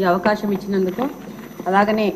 ఈ అవకాశం ఇచ్చినందుకు అలాగనే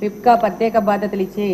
పిప్కా ప్రత్యేక బాధ్యతలు ఇచ్చి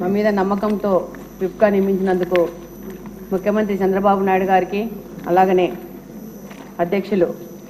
మా మీద నమ్మకంతో పిప్కా నియమించినందుకు ముఖ్యమంత్రి చంద్రబాబు నాయుడు గారికి అలాగనే అధ్యక్షులు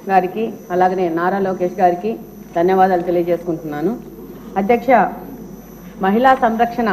గారికి అలాగనే నారా లోకేష్ గారికి ధన్యవాదాలు తెలియజేసుకుంటున్నాను. అధ్యక్ష మహిళా సంరక్షణ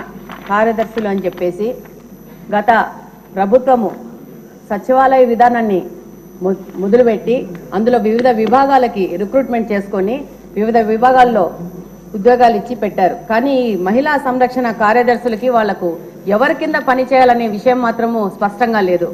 కార్యదర్శులు అని చెప్పేసి గత ప్రభుత్వము సచివాలయ విధానాన్ని మొదలుపెట్టి అందులో వివిధ విభాగాలకి రిక్రూట్మెంట్ చేసుకొని వివిధ విభాగాల్లో ఉద్యోగాలు ఇచ్చి పెట్టారు. కానీ ఈ మహిళా సంరక్షణ కార్యదర్శులకి వాళ్ళకు ఎవరి కింద పని చేయాలనే విషయం మాత్రము స్పష్టంగా లేదు.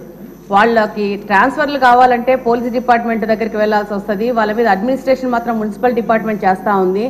వాళ్ళకి ట్రాన్స్ఫర్లు కావాలంటే పోలీస్ డిపార్ట్మెంట్ దగ్గరికి వెళ్ళాల్సి వస్తుంది. వాళ్ళ మీద అడ్మినిస్ట్రేషన్ మాత్రం మున్సిపల్ డిపార్ట్మెంట్ చేస్తూ ఉంది.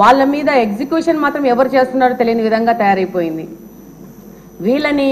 వాళ్ళ మీద ఎగ్జిక్యూషన్ మాత్రం ఎవరు చేస్తున్నారో తెలియని విధంగా తయారైపోయింది. వీళ్ళని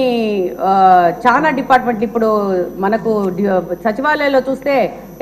చాలా డిపార్ట్మెంట్లు ఇప్పుడు మనకు సచివాలయంలో చూస్తే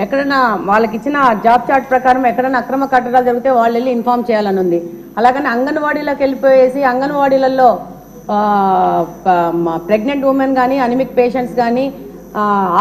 ఎక్కడైనా వాళ్ళకి ఇచ్చిన జాబ్ చార్ట్ ప్రకారం ఎక్కడైనా అక్రమ కట్టడాలు జరిగితే వాళ్ళు వెళ్ళి ఇన్ఫామ్ చేయాలని ఉంది. అలాగని అంగన్వాడీలోకి వెళ్ళిపోయేసి అంగన్వాడీలలో ప్రెగ్నెంట్ ఉమెన్ కానీ అనిమిక్ పేషెంట్స్ కానీ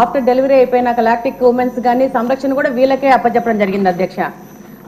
ఆఫ్టర్ డెలివరీ అయిపోయినాక లాక్టిక్ ఉమెన్స్ కానీ సంరక్షణ కూడా వీళ్ళకే అప్పచెప్పడం జరిగింది అధ్యక్ష.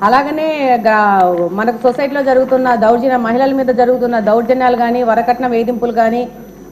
అలాగనే మనకు సొసైటీలో జరుగుతున్న దౌర్జన్య మహిళల మీద జరుగుతున్న దౌర్జన్యాలు కానీ వరకట్న వేధింపులు కానీ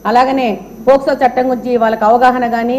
అలాగనే పోక్సో చట్టం గురించి వాళ్ళకి అవగాహన కానీ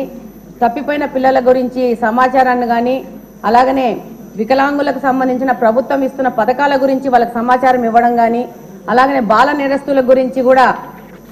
తప్పిపోయిన పిల్లల గురించి సమాచారాన్ని కానీ అలాగనే వికలాంగులకు సంబంధించిన ప్రభుత్వం ఇస్తున్న పథకాల గురించి వాళ్ళకి సమాచారం ఇవ్వడం కానీ అలాగనే బాల నేరస్తుల గురించి కూడా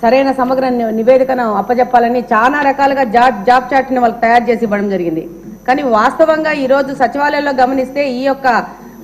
సరైన సమగ్ర నివేదికను అప్పజెప్పాలని చాలా రకాలుగా జాబ్ జాబ్ చాట్ని వాళ్ళకి తయారు చేసి ఇవ్వడం జరిగింది. కానీ వాస్తవంగా ఈరోజు సచివాలయంలో గమనిస్తే ఈ యొక్క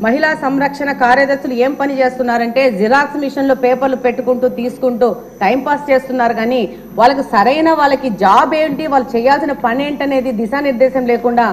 మహిళా సంరక్షణ కార్యదర్శులు ఏం పని చేస్తున్నారంటే జిరాక్స్ మిషన్లో పేపర్లు పెట్టుకుంటూ తీసుకుంటూ టైంపాస్ చేస్తున్నారు. కానీ వాళ్ళకి సరైన వాళ్ళకి జాబ్ ఏంటి వాళ్ళు చేయాల్సిన పని ఏంటనేది దిశానిర్దేశం లేకుండా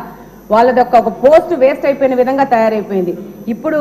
వాళ్ళది ఒక పోస్ట్ వేస్ట్ అయిపోయిన విధంగా తయారైపోయింది. ఇప్పుడు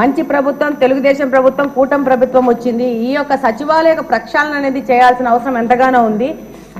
మంచి ప్రభుత్వం తెలుగుదేశం ప్రభుత్వం కూటమి ప్రభుత్వం వచ్చింది. ఈ యొక్క సచివాలయ ప్రక్షాళన అనేది చేయాల్సిన అవసరం ఎంతగానో ఉంది.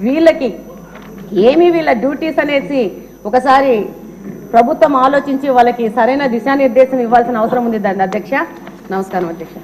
వీళ్ళకి ఏమి వీళ్ళ డ్యూటీస్ అనేసి ఒకసారి ప్రభుత్వం ఆలోచించి వాళ్ళకి సరైన దిశానిర్దేశం ఇవ్వాల్సిన అవసరం ఉంది దాని అధ్యక్ష. నమస్కారం అధ్యక్ష.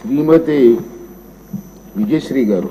శ్రీమతి విజయశ్రీ గారు.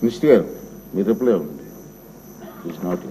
మినిస్టర్ గారు మీరు రిప్లై అవ్వండి ఇట్స్ నాట్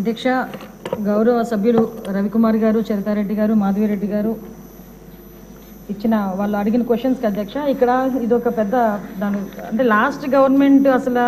అధ్యక్ష గౌరవ సభ్యులు రవికుమార్ గారు చరితారెడ్డి గారు మాధవిరెడ్డి గారు ఇచ్చిన వాళ్ళు అడిగిన క్వశ్చన్స్కి అధ్యక్ష ఇక్కడ ఇది ఒక పెద్ద దాని అంటే లాస్ట్ గవర్నమెంట్ అసలు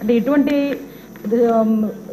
అంటే ఇటువంటి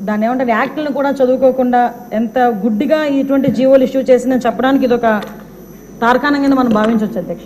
దాన్ని ఏమంటారు యాక్ట్లను కూడా చదువుకోకుండా ఎంత గుడ్డిగా ఇటువంటి జీవోలు ఇష్యూ చేసిందని చెప్పడానికి ఇది ఒక తార్కాణం కింద మనం భావించవచ్చు అధ్యక్ష.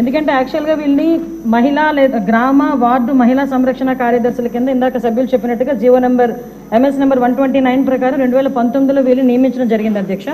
ఎందుకంటే యాక్చువల్గా వీళ్ళని మహిళా లేదా గ్రామ వార్డు మహిళా సంరక్షణ కార్యదర్శుల కింద ఇందాక సభ్యులు చెప్పినట్టుగా GO number MS number one twenty nine ప్రకారం రెండు వేల పంతొమ్మిదిలో వీళ్ళు నియమించడం జరిగింది అధ్యక్ష.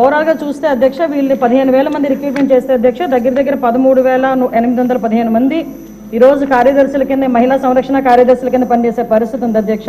ఓవరాల్గా చూస్తే అధ్యక్ష వీళ్ళు పదిహేను వేల మంది రిక్రూట్మెంట్ చేస్తే అధ్యక్ష దగ్గర దగ్గర పదమూడు వేల ఎనిమిది వందల పదిహేను మంది ఈరోజు కార్యదర్శుల కింద మహిళా సంరక్షణ కార్యదర్శుల కింద పనిచేసే పరిస్థితి ఉంది అధ్యక్ష.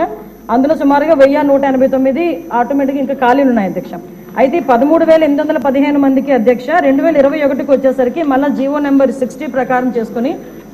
అందులో సుమారుగా వెయ్యి నూట ఎనభై తొమ్మిది ఆటోమేటిక్గా ఇంకా ఖాళీలు ఉన్నాయి అధ్యక్ష. అయితే పదమూడు వేల ఎనిమిది వందల పదిహేను మందికి అధ్యక్ష రెండు వేల ఇరవై ఒకటికి వచ్చేసరికి మళ్ళీ జీవో నెంబర్ సిక్స్టీ ప్రకారం చేసుకుని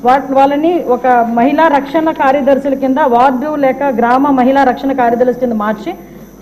వాట్ వాళ్ళని ఒక మహిళా రక్షణ కార్యదర్శుల కింద వార్డు లేక గ్రామ మహిళా రక్షణ కార్యదర్శుల కింద మార్చి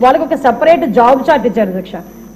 వాళ్ళకి ఒక సపరేట్ జాబ్ చార్ట్ ఇచ్చారు అధ్యక్ష.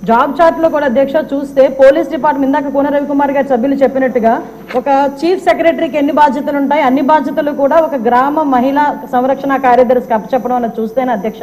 జాబ్ చార్ట్లో కూడా అధ్యక్ష చూస్తే పోలీస్ డిపార్ట్మెంట్ ఇందాక కోన రవికుమార్ గారి సభ్యులు చెప్పినట్టుగా ఒక చీఫ్ సెక్రటరీకి ఎన్ని బాధ్యతలు ఉంటాయి? అన్ని బాధ్యతలు కూడా ఒక గ్రామ మహిళా సంరక్షణ కార్యదర్శికి అప్పచెప్పడం అన్నది చూస్తేనే అధ్యక్ష.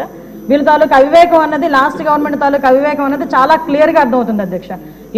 వీళ్ళ తాలూకు అవివేకం అన్నది లాస్ట్ గవర్నమెంట్ తాలూకు అవివేకం అన్నది చాలా క్లియర్గా అర్థమవుతుంది అధ్యక్ష.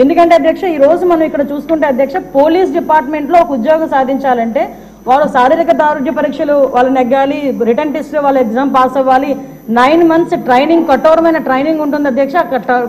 ఎందుకంటే అధ్యక్ష ఈ రోజు మనం ఇక్కడ చూసుకుంటే అధ్యక్ష పోలీస్ డిపార్ట్మెంట్లో ఒక ఉద్యోగం సాధించాలంటే వాళ్ళు శారీరక దారుఢ్య పరీక్షలు వాళ్ళు నెగ్గాలి రిటర్న్ టెస్ట్ వాళ్ళు ఎగ్జామ్ పాస్ అవ్వాలి. నైన్ మంత్స్ ట్రైనింగ్ కఠోరమైన ట్రైనింగ్ ఉంటుంది అధ్యక్ష.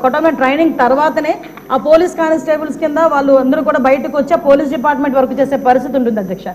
కఠోరమైన ట్రైనింగ్ తర్వాతనే ఆ పోలీస్ కానిస్టేబుల్స్ కింద వాళ్ళు అందరూ కూడా బయటకు వచ్చి పోలీస్ డిపార్ట్మెంట్ వర్క్ చేసే పరిస్థితి ఉంటుంది అధ్యక్ష.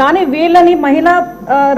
కానీ వీళ్ళని మహిళా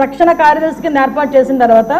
రక్షణ కార్యదర్శి కింద ఏర్పాటు చేసిన తర్వాత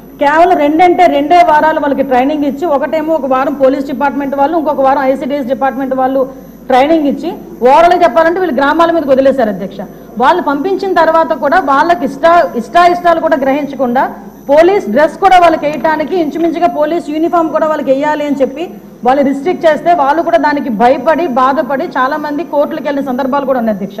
కేవలం రెండంటే రెండే వారాలు వాళ్ళకి ట్రైనింగ్ ఇచ్చి ఒకటేమో ఒక వారం పోలీస్ డిపార్ట్మెంట్ వాళ్ళు ఇంకొక వారం ఐసిడిఎస్ డిపార్ట్మెంట్ వాళ్ళు ట్రైనింగ్ ఇచ్చి ఓవరాల్ చెప్పాలంటే వీళ్ళు గ్రామాల మీద వదిలేశారు అధ్యక్ష. వాళ్ళు పంపించిన తర్వాత కూడా వాళ్ళకి ఇష్ట ఇష్టాయిష్టాలు కూడా గ్రహించకుండా పోలీస్ డ్రెస్ కూడా వాళ్ళకి వేయటానికి ఇంచుమించుగా పోలీస్ యూనిఫామ్ కూడా వాళ్ళకి వేయాలి అని చెప్పి వాళ్ళు రిస్ట్రిక్ట్ చేస్తే వాళ్ళు కూడా దానికి భయపడి బాధపడి చాలా మంది కోర్టులకు వెళ్ళిన సందర్భాలు కూడా ఉన్నాయి అధ్యక్ష.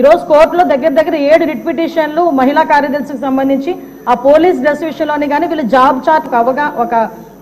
ఈరోజు కోర్టులో దగ్గర దగ్గర ఏడు రిట్ పిటిషన్లు మహిళా కార్యదర్శికి సంబంధించి ఆ పోలీస్ డ్రెస్ విషయంలోనే కానీ వీళ్ళు జాబ్ చార్ట్ అవగా ఒక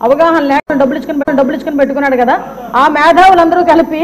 అవగాహన లేకుండా డబ్బులు ఇచ్చుకుని డబ్బులు ఇచ్చుకుని పెట్టుకున్నాడు కదా. ఆ మేధావులందరూ కలిపి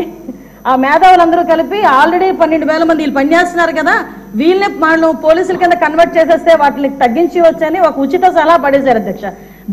ఆ మేధావులందరూ కలిపి ఆల్రెడీ పన్నెండు వేల మంది వీళ్ళు పనిచేస్తున్నారు కదా వీళ్ళని మనం పోలీసుల కింద కన్వర్ట్ చేసేస్తే వాటిని తగ్గించి వచ్చని ఒక ఉచిత సలహా పడేశారు అధ్యక్ష.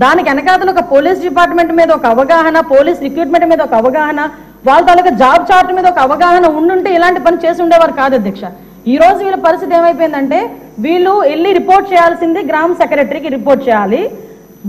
దానికి వెనకాతలు ఒక పోలీస్ డిపార్ట్మెంట్ మీద ఒక అవగాహన పోలీస్ రిక్రూట్మెంట్ మీద ఒక అవగాహన వాళ్ళ తాలూకా జాబ్ చార్ట్ మీద ఒక అవగాహన ఉండుంటే ఇలాంటి పని చేసి ఉండేవారు కాదు అధ్యక్ష. ఈ రోజు వీళ్ళ పరిస్థితి ఏమైపోయిందంటే వీళ్ళు వెళ్ళి రిపోర్ట్ చేయాల్సింది గ్రామ సెక్రటరీకి రిపోర్ట్ చేయాలి.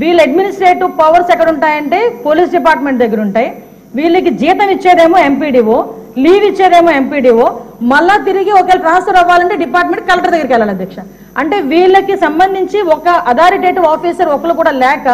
వీళ్ళ అడ్మినిస్ట్రేటివ్ పవర్స్ ఎక్కడ ఉంటాయంటే పోలీస్ డిపార్ట్మెంట్ దగ్గర ఉంటాయి. వీళ్ళకి జీతం ఇచ్చేదేమో ఎంపీడీఓ లీవ్ ఇచ్చేదేమో ఎంపీడీఓ. మళ్ళా తిరిగి ఒకవేళ ట్రాన్స్ఫర్ అవ్వాలంటే డిపార్ట్మెంట్ కలెక్టర్ దగ్గరికి వెళ్ళాలి అధ్యక్ష. అంటే వీళ్ళకి సంబంధించి ఒక అథారిటేటివ్ ఆఫీసర్ ఒకరు కూడా లేక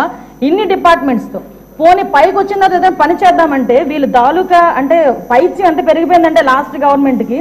ఇన్ని డిపార్ట్మెంట్స్తో పోనీ పైకి వచ్చిన తర్వాత ఏదైనా పని చేద్దామంటే వీళ్ళు తాలూకా అంటే పైచి ఎంత పెరిగిపోయిందంటే లాస్ట్ గవర్నమెంట్కి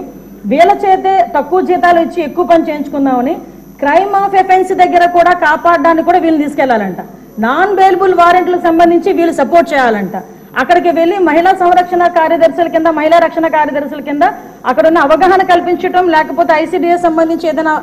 వీళ్ళ చేతే తక్కువ జీతాలు ఇచ్చి ఎక్కువ పని చేయించుకుందామని క్రైమ్ ఆఫ్ ఎఫెన్స్ దగ్గర కూడా కాపాడడానికి కూడా వీళ్ళు తీసుకెళ్ళాలంట. నాన్ బెయిలబుల్ వారెంట్లకు సంబంధించి వీళ్ళు సపోర్ట్ చేయాలంట. అక్కడికి వెళ్ళి మహిళా సంరక్షణ కార్యదర్శుల కింద మహిళా రక్షణ కార్యదర్శుల కింద అక్కడ ఉన్న అవగాహన కల్పించడం లేకపోతే ఐసీడీఎస్ సంబంధించి ఏదైనా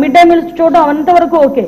మిడ్ డే మీల్స్ చూడడం అంతవరకు ఓకే.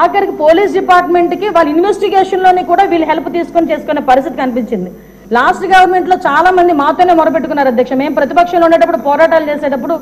ఆఖరికి పోలీస్ డిపార్ట్మెంట్కి వాళ్ళ ఇన్వెస్టిగేషన్లోని కూడా వీళ్ళు హెల్ప్ తీసుకొని చేసుకునే పరిస్థితి కనిపించింది. లాస్ట్ గవర్నమెంట్లో చాలా మంది మాతోనే మొరపెట్టుకున్నారు అధ్యక్ష. మేము ప్రతిపక్షంలో ఉండేటప్పుడు పోరాటాలు చేసేటప్పుడు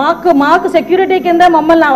మాకు మాకు సెక్యూరిటీ కింద మమ్మల్ని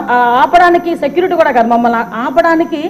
ఆపడానికి సెక్యూరిటీ కూడా కాదు. మమ్మల్ని ఆపడానికి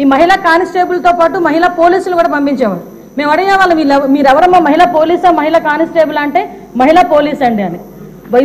ఈ మహిళా కానిస్టేబుల్తో పాటు మహిళా పోలీసులు కూడా పంపించేవారు. మేము అడిగే వాళ్ళు మీరు ఎవరమ్మా మహిళా పోలీసా? మహిళా కానిస్టేబుల్ అంటే మహిళా పోలీస్ అండి అని.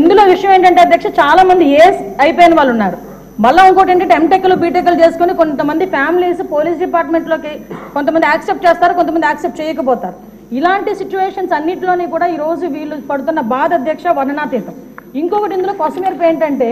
ఇందులో విషయం ఏంటంటే అధ్యక్ష చాలా మంది ఏస్ అయిపోయిన వాళ్ళు ఉన్నారు. మళ్ళీ ఇంకోటి ఏంటంటే ఎంటెక్లు బీటెక్లు చేసుకుని కొంతమంది ఫ్యామిలీస్ పోలీస్ డిపార్ట్మెంట్లోకి కొంతమంది యాక్సెప్ట్ చేస్తారు కొంతమంది యాక్సెప్ట్ చేయకపోతారు. ఇలాంటి సిచ్యువేషన్స్ అన్నింటిలోని కూడా ఈరోజు వీళ్ళు పడుతున్న బాధ అధ్యక్ష వర్ణనాతీతం. ఇంకొకటి ఇందులో కొసమేర్పు ఏంటంటే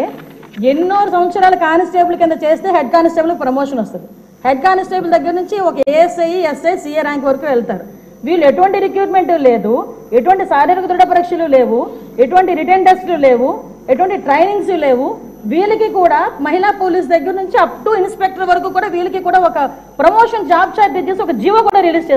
ఎన్నో సంవత్సరాలు కానిస్టేబుల్ కింద చేస్తే హెడ్ కానిస్టేబుల్ ప్రమోషన్ వస్తుంది. హెడ్ కానిస్టేబుల్ దగ్గర నుంచి ఒక ఏఎస్ఐ ఎస్ఐ సిఏ ర్యాంక్ వరకు వెళ్తారు. వీళ్ళు ఎటువంటి రిక్రూట్మెంట్ లేదు ఎటువంటి శారీరక దృఢ పరీక్షలు లేవు ఎటువంటి రిటర్న్ టెస్టులు లేవు ఎటువంటి ట్రైనింగ్స్ లేవు. వీళ్ళకి కూడా మహిళా పోలీస్ దగ్గర నుంచి అప్ టు ఇన్స్పెక్టర్ వరకు కూడా వీళ్ళకి కూడా ఒక ప్రమోషన్ జాబ్ చార్ట్ చేసి ఒక జీవో కూడా రిలీజ్ చేస్తారు.